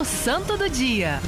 O Santo do Dia.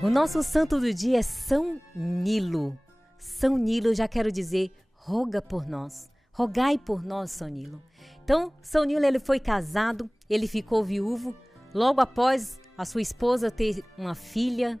O nosso santo do dia é São Nilo. São Nilo, já quero dizer, roga por nós. Rogai por nós, São Nilo. Então, São Nilo ele foi casado, ele ficou viúvo, logo após a sua esposa ter uma filha.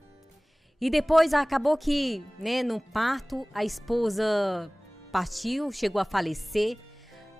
E depois acabou que, né, no parto, a esposa partiu, chegou a falecer.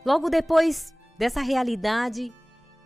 Logo depois dessa realidade,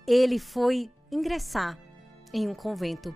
ele foi ingressar em um convento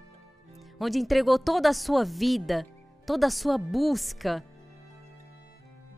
onde entregou toda a sua vida, toda a sua busca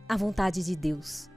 à vontade de Deus.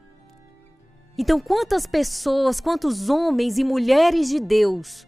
Então, quantas pessoas, quantos homens e mulheres de Deus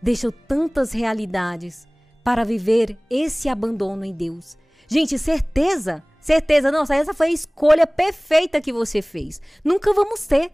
deixam tantas realidades para viver esse abandono em Deus? Gente, certeza, certeza, nossa, essa foi a escolha perfeita que você fez. Nunca vamos ter.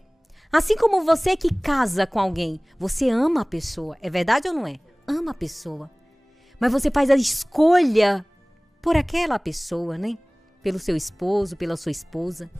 Assim como você que casa com alguém, você ama a pessoa, é verdade ou não é? Ama a pessoa mas você faz a escolha por aquela pessoa, né? Pelo seu esposo, pela sua esposa.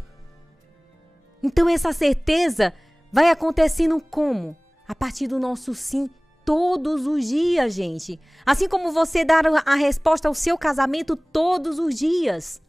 Então essa certeza vai acontecendo como? A partir do nosso sim todos os dias, gente. Assim como você dar a resposta ao seu casamento todos os dias.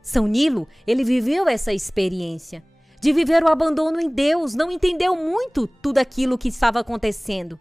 São Nilo, ele viveu essa experiência de viver o abandono em Deus, não entendeu muito tudo aquilo que estava acontecendo.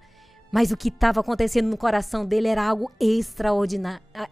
Mas o que estava acontecendo no coração dele era algo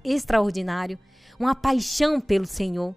extraordinário, uma paixão pelo Senhor.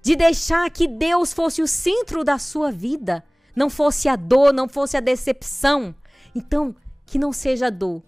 De deixar que Deus fosse o centro da sua vida, não fosse a dor, não fosse a decepção. Então, que não seja dor,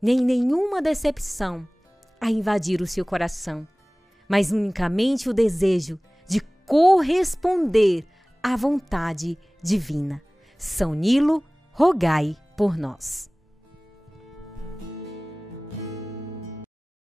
nem nenhuma decepção a invadir o seu coração, mas unicamente o desejo de corresponder à vontade divina. São Nilo, rogai por nós.